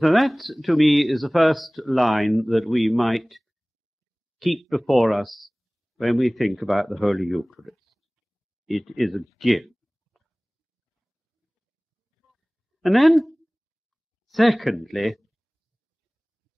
So that, to me, is the first line that we might keep before us when we think about the Holy Eucharist. It is a gift. And then, secondly,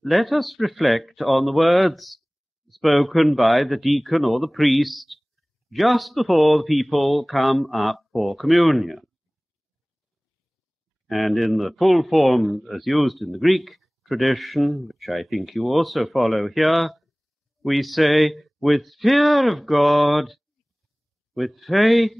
let us reflect on the words spoken by the deacon or the priest just before the people come up for communion. And in the full form as used in the Greek tradition, which I think you also follow here, we say, with fear of God, with faith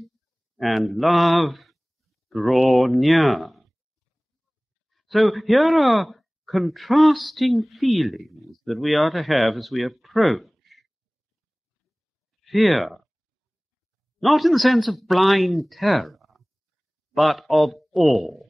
and love, draw near. So here are contrasting feelings that we are to have as we approach. Fear. Not in the sense of blind terror, but of awe.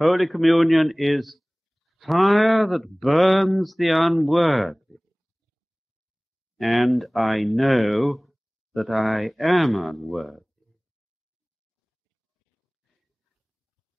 Holy Communion is fire that burns the unworthy. And I know that I am unworthy.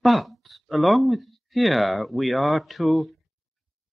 But along with fear, we are to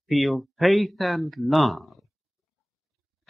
feel faith and love.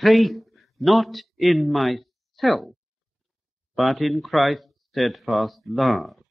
Faith not in myself, but in Christ's steadfast love.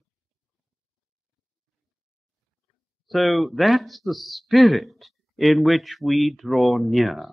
So that's the spirit in which we draw near.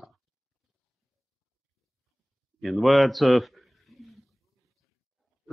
In the words of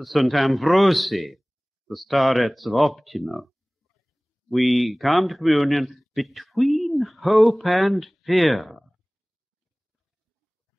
St. Ambrosi, the starets of Optino, we come to communion between hope and fear.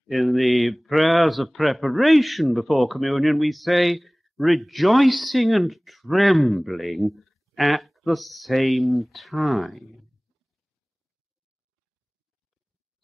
In the prayers of preparation before communion, we say, rejoicing and trembling at the same time.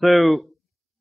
So,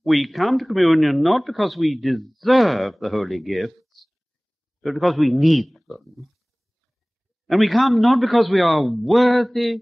we come to communion not because we deserve the holy gifts, but because we need them. And we come not because we are worthy,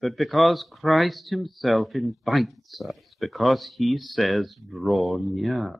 but because Christ himself invites us, because he says, draw near.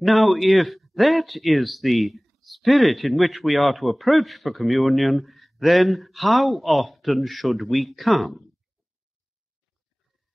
Now, if that is the spirit in which we are to approach for communion, then how often should we come?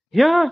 Here,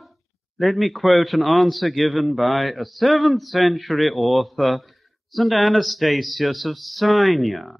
let me quote an answer given by a seventh century author St. Anastasius of Sinai.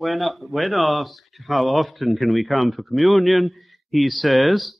When, when asked how often can we come for communion, he says,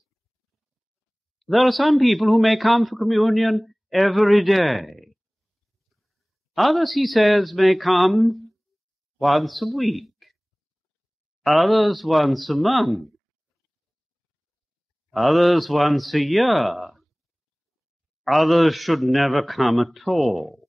there are some people who may come for communion every day. Others, he says, may come once a week others once a month, others once a year, others should never come at all.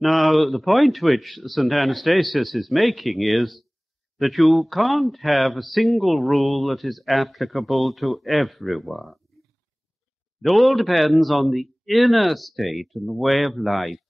Now, the point which St. Anastasius is making is that you can't have a single rule that is applicable to everyone. It all depends on the inner state and the way of life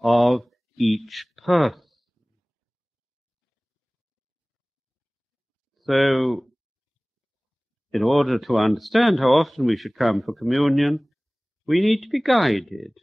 of each person. So, in order to understand how often we should come for communion, we need to be guided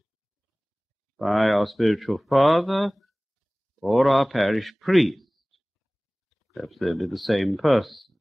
by our spiritual father or our parish priest. Perhaps they'll be the same person.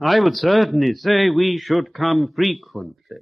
I would certainly say we should come frequently.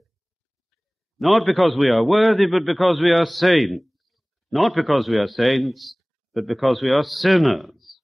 Not because we are worthy, but because we are saints. Not because we are saints, but because we are sinners.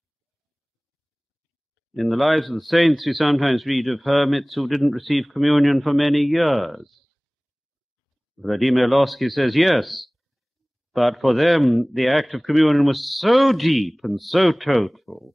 In the lives of the saints, we sometimes read of hermits who didn't receive communion for many years. Vladimir Lossky says, yes, but for them, the act of communion was so deep and so total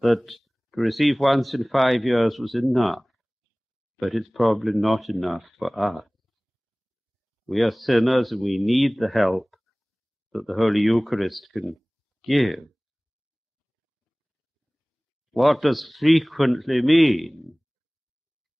that to receive once in five years was enough. But it's probably not enough for us. We are sinners and we need the help that the Holy Eucharist can give. What does frequently mean?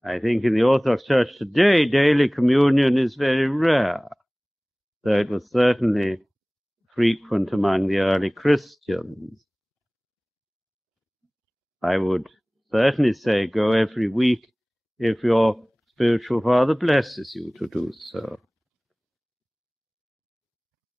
I think in the Orthodox Church today, daily communion is very rare, though it was certainly frequent among the early Christians. I would certainly say go every week if your spiritual father blesses you to do so.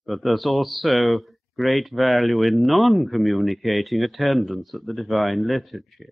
But there's also great value in non-communicating attendance at the divine liturgy.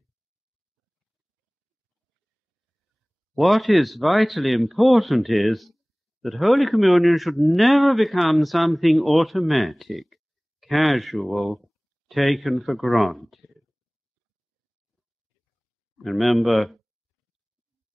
What is vitally important is that Holy Communion should never become something automatic, casual, taken for granted. I remember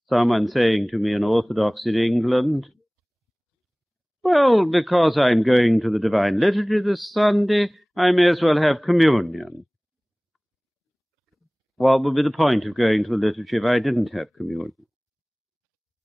someone saying to me, an Orthodox in England, well, because I'm going to the Divine Liturgy this Sunday, I may as well have communion. What would be the point of going to the liturgy if I didn't have communion?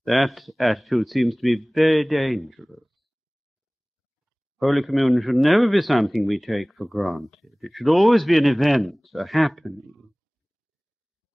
That attitude seems to be very dangerous. Holy Communion should never be something we take for granted. It should always be an event, a happening,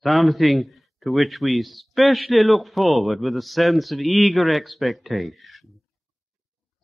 something to which we especially look forward with a sense of eager expectation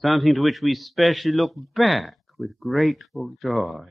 something to which we specially look back with grateful joy,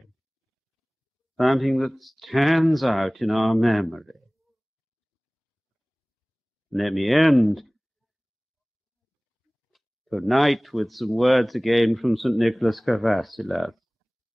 something that stands out in our memory. Let me end tonight with some words again from St. Nicholas Kavasilas,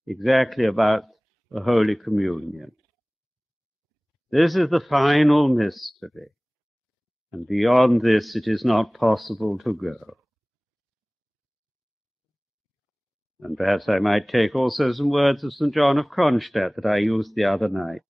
exactly about the Holy Communion. This is the final mystery, and beyond this it is not possible to go. And perhaps I might take also some words of St. John of Kronstadt that I used the other night.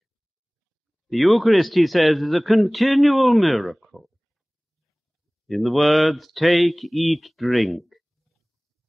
The Eucharist, he says, is a continual miracle. In the words, take, eat, drink,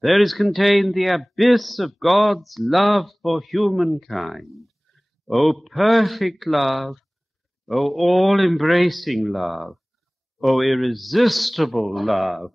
there is contained the abyss of God's love for humankind. O perfect love, O all-embracing love, O irresistible love,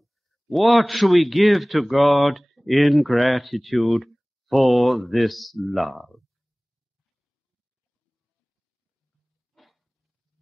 what shall we give to God in gratitude for this love.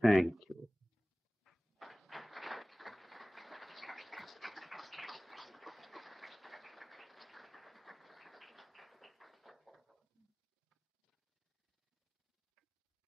Thank you.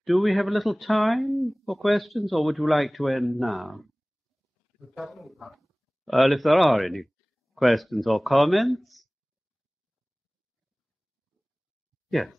Do we have a little time for questions, or would you like to end now? Well, if there are any questions or comments, Yes.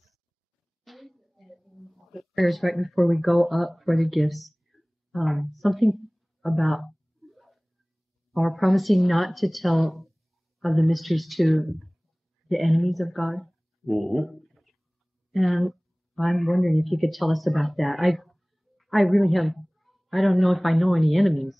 Prayers right before we go up for the gifts. Um, something about our promising not to tell of the mysteries to the enemies of God. Mm-hmm. And I'm wondering if you could tell us about that. I, I really have, I don't know if I know any enemies.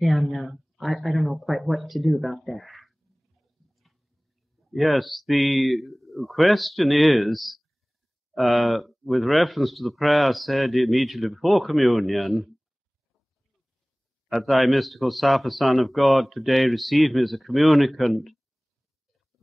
And, uh, I, I don't know quite what to do about that. Yes, the question is, uh, with reference to the prayer said immediately before communion, at thy mystical supper, Son of God, today receive me as a communicant,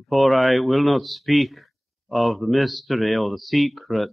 for I will not speak of the mystery or the secret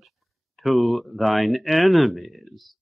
to thine enemies.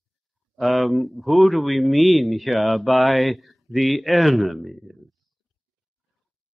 Um, who do we mean here by the enemies?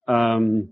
Um,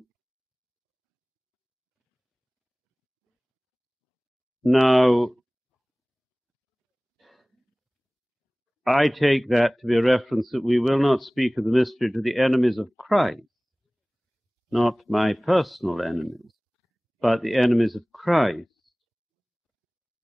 Now, I take that to be a reference that we will not speak of the mystery to the enemies of Christ, not my personal enemies, but the enemies of Christ.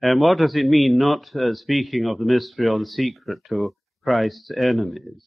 And what does it mean not uh, speaking of the mystery or the secret to Christ's enemies?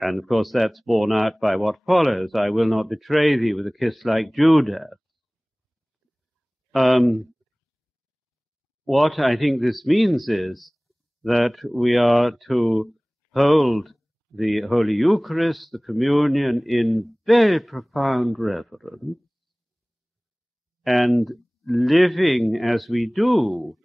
And of course that's borne out by what follows. I will not betray thee with a kiss like Judas. Um, what I think this means is that we are to hold the Holy Eucharist, the communion, in very profound reverence, and living as we do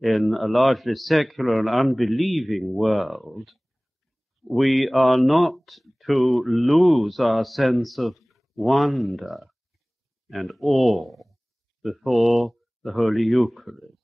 in a largely secular and unbelieving world, we are not to lose our sense of wonder and awe before the Holy Eucharist.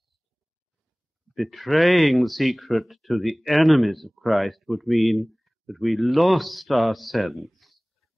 Betraying the secret to the enemies of Christ would mean that we lost our sense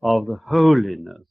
of the holiness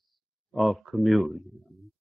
of communion.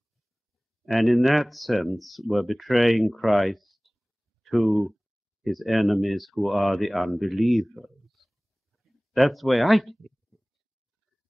And in that sense, we're betraying Christ to his enemies who are the unbelievers. That's the way I it.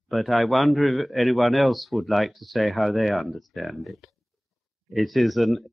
But I wonder if anyone else would like to say how they understand it. It is an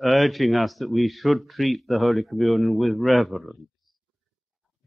urging us that we should treat the Holy Communion with reverence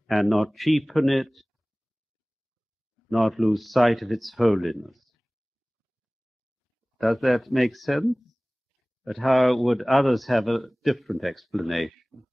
and not cheapen it, not lose sight of its holiness. Does that make sense? But how would others have a different explanation?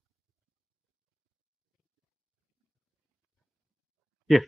Yes.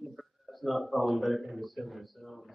That's not falling back into sin ourselves.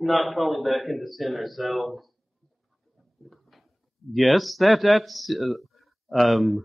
Not falling back into sin ourselves. Yes, that that's uh, um,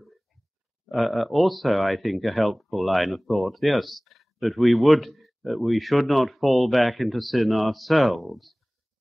uh, uh, also, I think, a helpful line of thought. Yes, that we would, that we should not fall back into sin ourselves.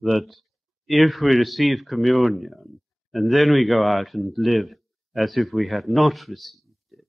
That if we receive communion and then we go out and live as if we had not received it,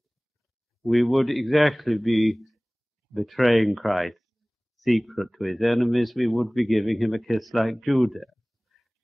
we would exactly be betraying Christ secret to his enemies. We would be giving him a kiss like Judas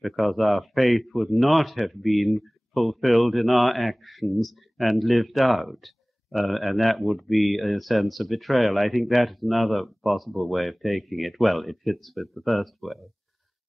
because our faith would not have been fulfilled in our actions and lived out. Uh, and that would be a sense of betrayal. I think that is another possible way of taking it. Well, it fits with the first way.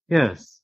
Yes.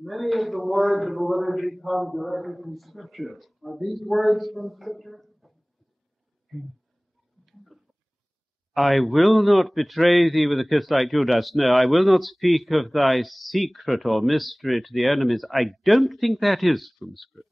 Many of the words of the liturgy come directly from Scripture. Are these words from Scripture? I will not betray thee with a kiss like Judas. No, I will not speak of thy secret or mystery to the enemies. I don't think that is from Scripture.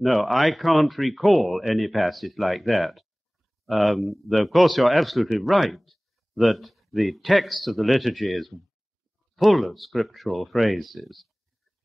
No, I can't recall any passage like that. Um, though, of course, you're absolutely right that the text of the liturgy is full of scriptural phrases.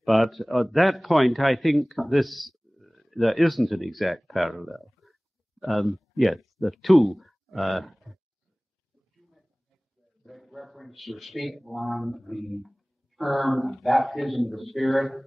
But at that point, I think this there isn't an exact parallel. Um, yes, the two. Uh, reference or speak on the term baptism of the Spirit,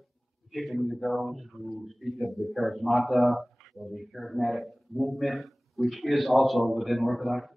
particularly those who speak of the charismata or the charismatic movement, which is also within Orthodoxy?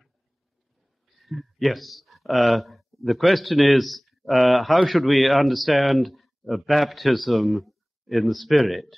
Yes. Uh, the question is, uh, how should we understand uh, baptism in the Spirit,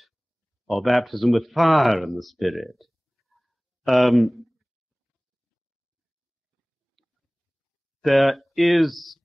or baptism with fire in the Spirit? Um, there is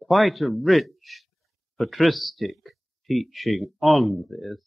quite a rich patristic teaching on this.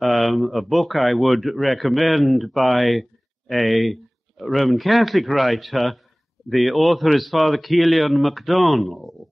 Um, a book I would recommend by a Roman Catholic writer. The author is Father Kilian McDonnell.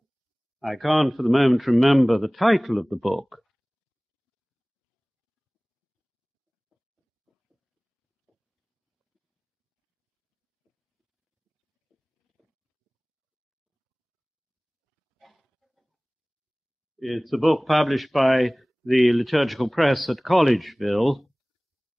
I can't for the moment remember the title of the book. It's a book published by the Liturgical Press at Collegeville,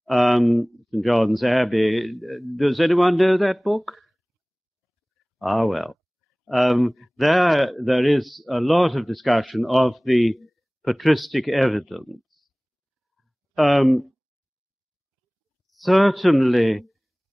um, St. John's Abbey. Does anyone know that book? Ah, well. Um, there, there is a lot of discussion of the patristic evidence. Um, certainly,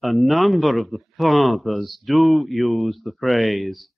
a number of the fathers do use the phrase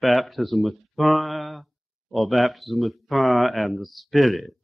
baptism with fire or baptism with fire and the Spirit.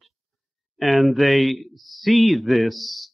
And they see this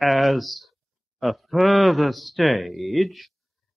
as a further stage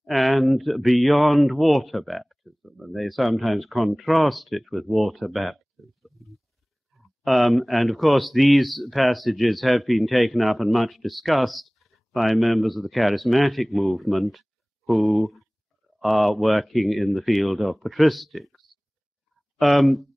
and beyond water baptism. And they sometimes contrast it with water baptism. Um, and of course, these passages have been taken up and much discussed by members of the charismatic movement who are working in the field of patristics. Um,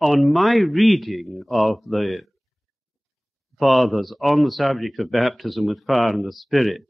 on my reading of the fathers on the subject of baptism with fire and the Spirit,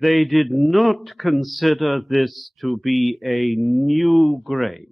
they did not consider this to be a new grace.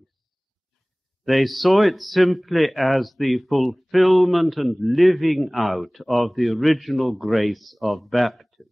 They saw it simply as the fulfillment and living out of the original grace of baptism.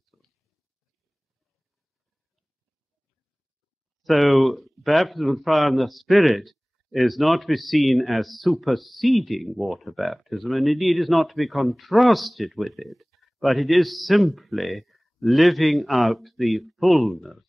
So, baptism with fire and the Spirit is not to be seen as superseding water baptism, and indeed is not to be contrasted with it, but it is simply living out the fullness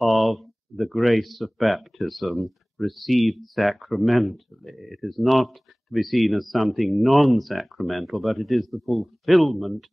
of the grace of baptism received sacramentally. It is not to be seen as something non-sacramental, but it is the fulfillment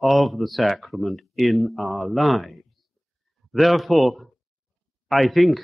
of the sacrament in our lives. Therefore, I think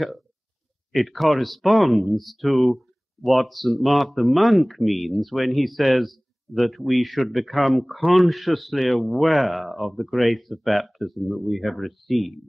it corresponds to what St. Mark the monk means when he says that we should become consciously aware of the grace of baptism that we have received.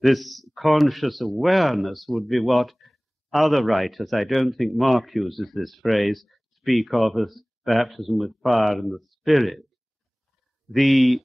This conscious awareness would be what other writers, I don't think Mark uses this phrase, speak of as baptism with fire and the Spirit. The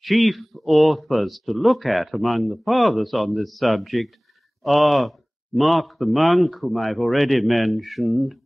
chief authors to look at among the fathers on this subject are Mark the monk, whom I've already mentioned,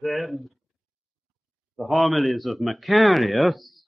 then the homilies of Macarius,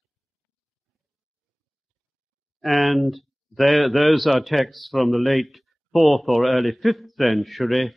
and those are texts from the late fourth or early fifth century.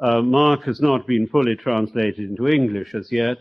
Uh, Mark has not been fully translated into English as yet.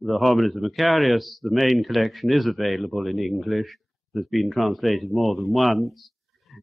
The homilies of Macarius, the main collection is available in English. Has been translated more than once.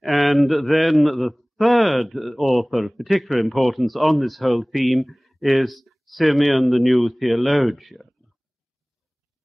And then the third author of particular importance on this whole theme is Simeon the New Theologian,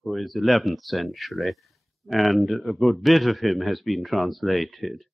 who is 11th century, and a good bit of him has been translated.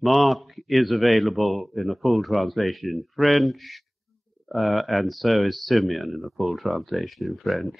Mark is available in a full translation in French, uh, and so is Simeon in a full translation in French.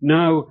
Now,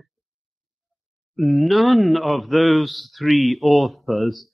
none of those three authors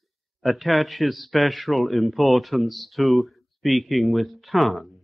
attaches special importance to speaking with tongues.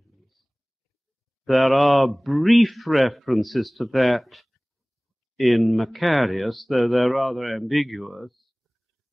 There are brief references to that in Macarius, though they're rather ambiguous.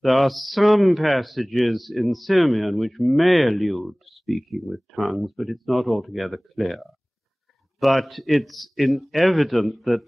There are some passages in Simeon which may allude to speaking with tongues, but it's not altogether clear. But it's evident that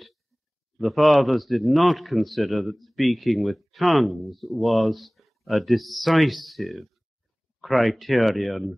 the fathers did not consider that speaking with tongues was a decisive criterion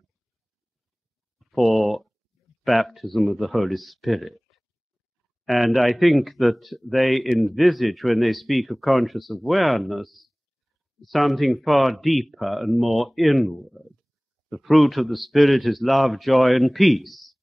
for baptism of the Holy Spirit. And I think that they envisage, when they speak of conscious awareness, something far deeper and more inward. The fruit of the Spirit is love, joy, and peace.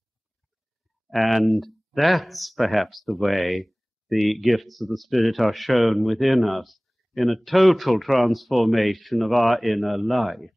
And that's perhaps the way the gifts of the Spirit are shown within us in a total transformation of our inner life.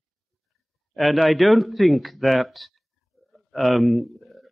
And I don't think that um,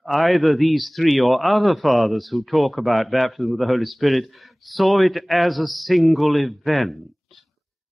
either these three or other fathers who talk about baptism with the Holy Spirit saw it as a single event.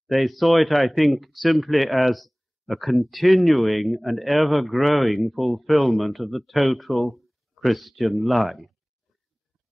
They saw it, I think, simply as a continuing and ever growing fulfillment of the total Christian life.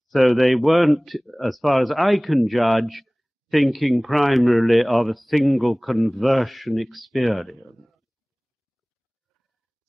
So they weren't, as far as I can judge, thinking primarily of a single conversion experience.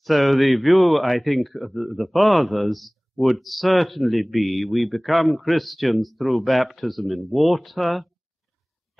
So the view, I think, of the, the fathers would certainly be we become Christians through baptism in water,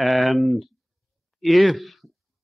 and if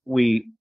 we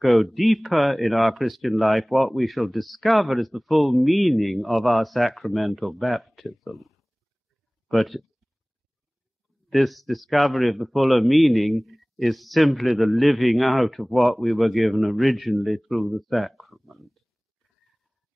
go deeper in our Christian life, what we shall discover is the full meaning of our sacramental baptism. But this discovery of the fuller meaning is simply the living out of what we were given originally through the sacrament.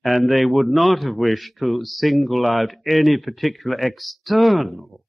And they would not have wished to single out any particular external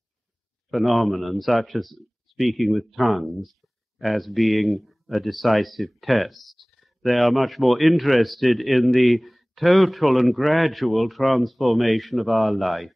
phenomenon, such as speaking with tongues, as being a decisive test. They are much more interested in the total and gradual transformation of our life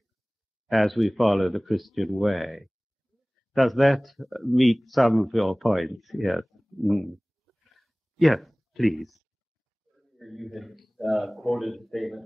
as we follow the Christian way. Does that meet some of your points? Yes. Mm. Yes, please. You had uh, quoted a statement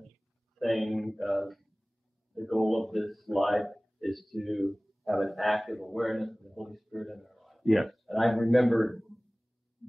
saying uh, the goal of this life is to have an active awareness of the Holy Spirit in our life. Yes. And I remember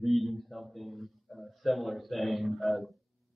reading something uh, similar saying uh,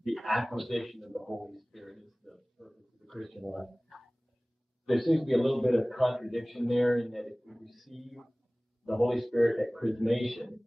the acquisition of the Holy Spirit is the purpose of the Christian life there seems to be a little bit of contradiction there in that if we receive the Holy Spirit at chrismation,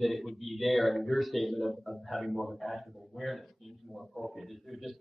that it would be there, and your statement of, of having more of an active awareness seems more appropriate. Is there just,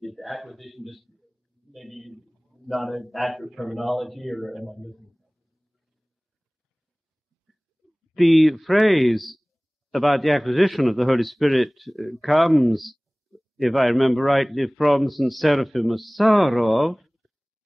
is acquisition just maybe not an accurate terminology, or am I missing? The phrase about the acquisition of the Holy Spirit uh, comes, if I remember rightly, from St. Seraphim of Sarov,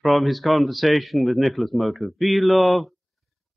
from his conversation with Nicholas Motovilov,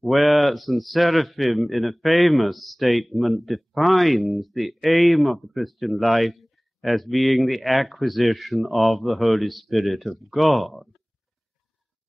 where St. Seraphim, in a famous statement, defines the aim of the Christian life as being the acquisition of the Holy Spirit of God.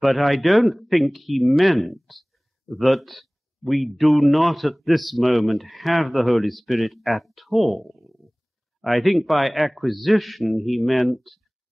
But I don't think he meant that we do not at this moment have the Holy Spirit at all. I think by acquisition he meant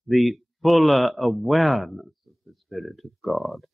the fuller awareness of the Spirit of God.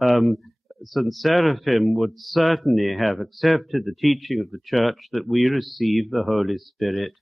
Um, St. Seraphim would certainly have accepted the teaching of the church that we receive the Holy Spirit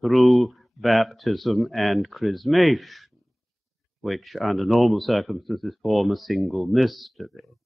through baptism and chrismation, which under normal circumstances form a single mystery.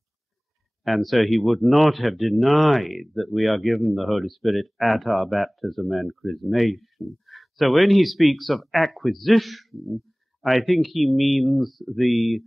And so he would not have denied that we are given the Holy Spirit at our baptism and chrismation. So when he speaks of acquisition, I think he means the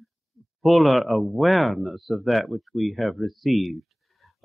fuller awareness of that which we have received,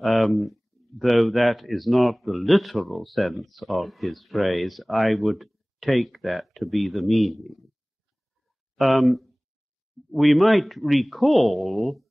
um, though that is not the literal sense of his phrase. I would take that to be the meaning. Um, we might recall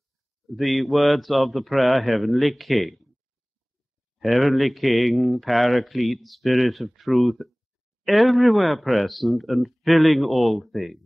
the words of the prayer Heavenly King. Heavenly King, Paraclete, Spirit of Truth, everywhere present and filling all things.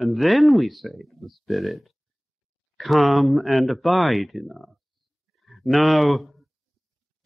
And then we say to the Spirit, come and abide in us. Now,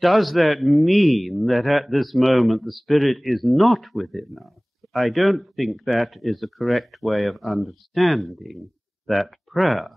does that mean that at this moment the Spirit is not within us? I don't think that is a correct way of understanding that prayer.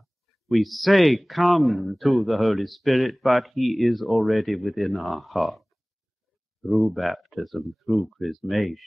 We say, come to the Holy Spirit, but He is already within our heart through baptism, through chrismation.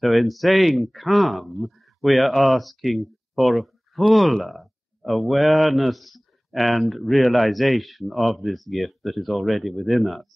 So in saying come, we are asking for a fuller awareness and realization of this gift that is already within us.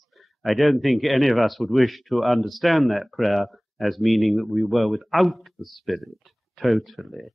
I don't think any of us would wish to understand that prayer as meaning that we were without the Spirit totally,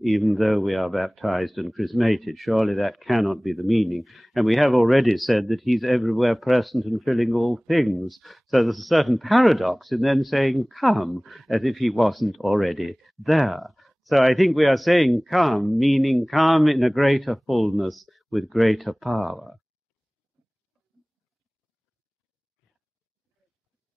even though we are baptized and chrismated. Surely that cannot be the meaning. And we have already said that He's everywhere present and filling all things. So there's a certain paradox in then saying, come, as if He wasn't already there. So I think we are saying come, meaning come in a greater fullness with greater power.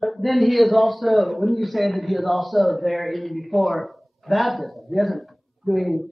But then he is also, wouldn't you say that he is also there even before baptism? He isn't doing,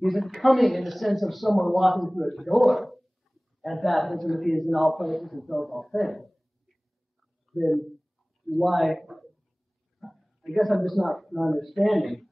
he isn't coming in the sense of someone walking through a door at baptism if he is in all places and fills all things. Then why I guess I'm just not understanding.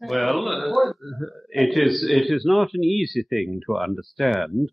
Well, uh, it is it is not an easy thing to understand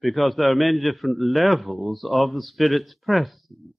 because there are many different levels of the Spirit's presence.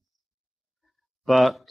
But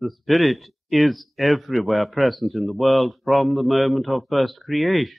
the Spirit is everywhere present in the world from the moment of first creation.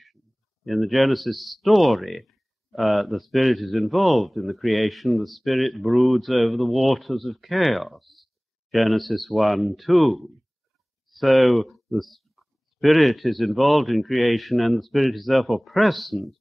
In the Genesis story, uh, the Spirit is involved in the creation. The Spirit broods over the waters of chaos. Genesis 1, 2. So the Spirit is involved in creation and the Spirit is therefore present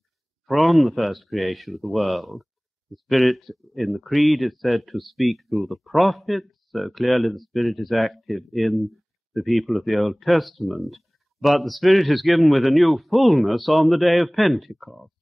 from the first creation of the world. The Spirit in the Creed is said to speak through the prophets, so clearly the Spirit is active in the people of the Old Testament. But the Spirit is given with a new fullness on the day of Pentecost.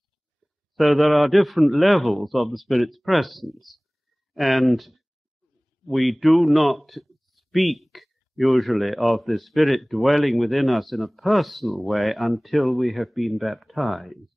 So there are different levels of the Spirit's presence. And we do not speak usually of the Spirit dwelling within us in a personal way until we have been baptized.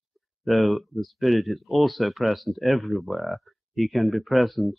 Though the Spirit is also present everywhere, He can be present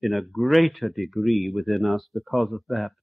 in a greater degree within us because of baptism.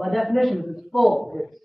By definition, it's full, it's,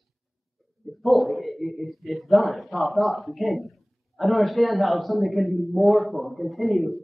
it's full. It, it, it's, it's done. It's topped off. You can't I don't understand how something can be more full, continue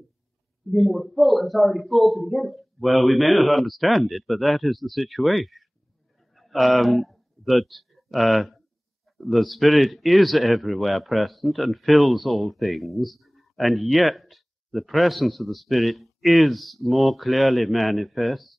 to be more full. It's already full to begin with. Well, we may not understand it, but that is the situation. Um, that uh, the Spirit is everywhere present and fills all things, and yet the presence of the Spirit is more clearly manifest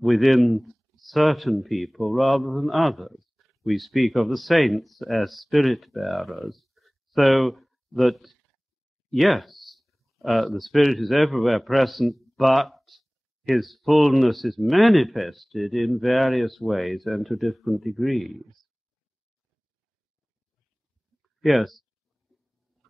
within certain people rather than others. We speak of the saints as spirit bearers, so that yes, uh, the Spirit is everywhere present, but his fullness is manifested in various ways and to different degrees. Yes.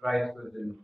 Christ was in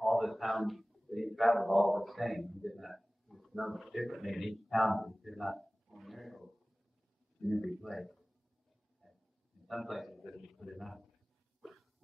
all the towns that he traveled all the same. He did not, he was differently in each town. He did not perform miracles in every place. In some places, he put it not.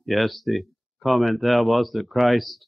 Yes, the comment there was that Christ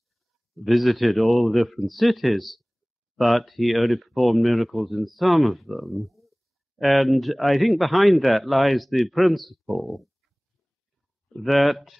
visited all the different cities, but he only performed miracles in some of them. And I think behind that lies the principle that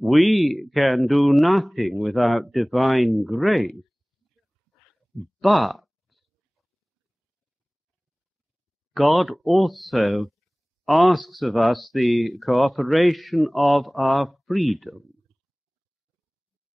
we can do nothing without divine grace, but God also asks of us the cooperation of our freedom.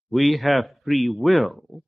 We have free will.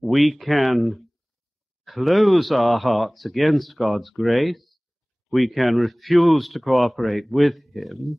We can close our hearts against God's grace. We can refuse to cooperate with Him.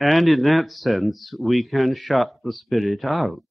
And in that sense, we can shut the Spirit out.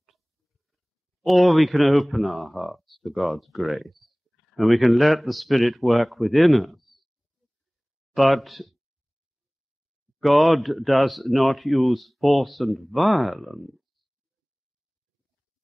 Or we can open our hearts to God's grace. And we can let the Spirit work within us. But God does not use force and violence.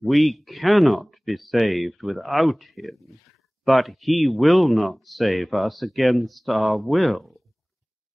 We cannot be saved without Him, but He will not save us against our will.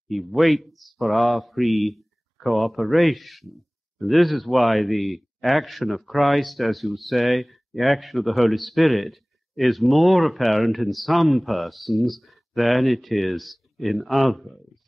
He waits for our free cooperation. And this is why the action of Christ, as you say, the action of the Holy Spirit, is more apparent in some persons than it is in others.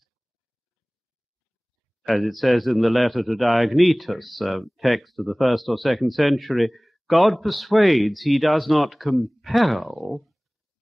As it says in the letter to Diognetus, a text of the first or second century, God persuades, he does not compel,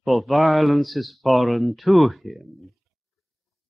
for violence is foreign to him.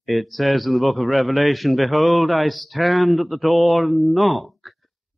It says in the book of Revelation, Behold, I stand at the door and knock.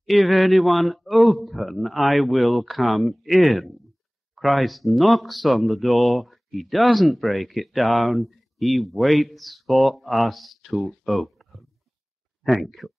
If anyone open, I will come in. Christ knocks on the door. He doesn't break it down. He waits for us to open. Thank you.